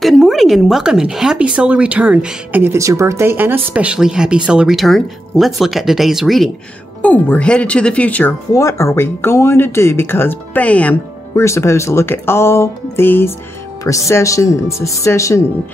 Good morning and welcome and happy solar return. And if it's your birthday and especially happy solar return, let's look at today's reading. Ooh, we're headed to the future. What are we going to do? Because bam, we're supposed to look at all these procession and secession and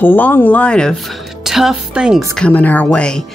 long line of tough things coming our way.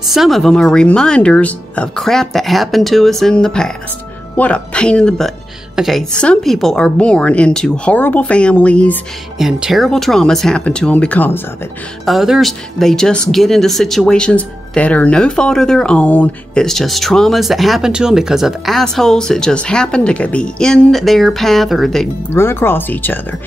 Some of them are reminders of crap that happened to us in the past. What a pain in the butt. Okay, some people are born into horrible families and terrible traumas happen to them because of it. Others, they just get into situations that are no fault of their own. It's just traumas that happen to them because of assholes that just happen to be in their path or they run across each other.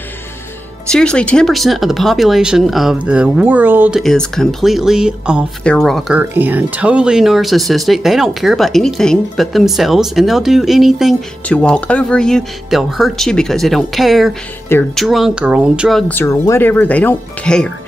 Seriously, 10% of the population of the world is completely off their rocker and totally narcissistic. They don't care about anything but themselves and they'll do anything to walk over you. They'll hurt you because they don't care. They're drunk or on drugs or whatever. They don't care.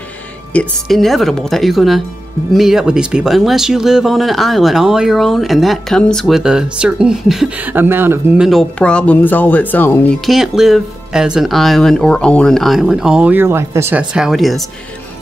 It's inevitable that you're going to meet up with these people unless you live on an island all your own and that comes with a certain amount of mental problems all its own you can't live as an island or on an island all your life that's, that's how it is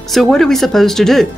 so what are we supposed to do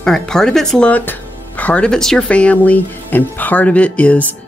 all right part of it's luck part of it's your family and part of it is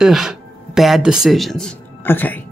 ugh, bad decisions okay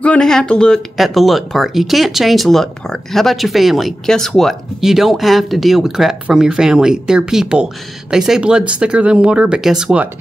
we're going to have to look at the luck part. You can't change the luck part. How about your family? Guess what? You don't have to deal with crap from your family. They're people. They say blood's thicker than water, but guess what?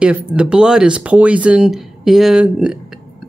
If the blood is poison, yeah,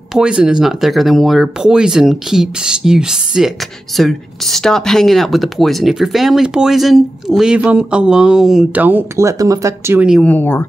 poison is not thicker than water. Poison keeps you sick. So stop hanging out with the poison. If your family's poison, leave them alone. Don't let them affect you anymore.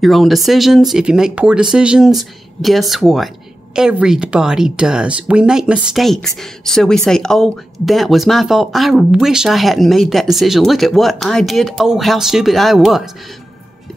Your own decisions, if you make poor decisions, guess what? Everybody does. We make mistakes. So we say, Oh, that was my fault. I wish I hadn't made that decision. Look at what I did. Oh, how stupid I was.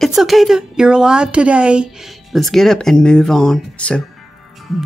It's okay to, you're alive today. Let's get up and move on. So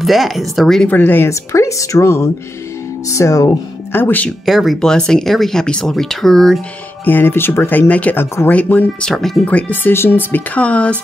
that is the reading for today. It's pretty strong. So I wish you every blessing, every happy solar return. And if it's your birthday, make it a great one. Start making great decisions because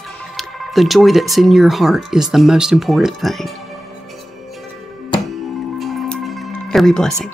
the joy that's in your heart is the most important thing. every blessing.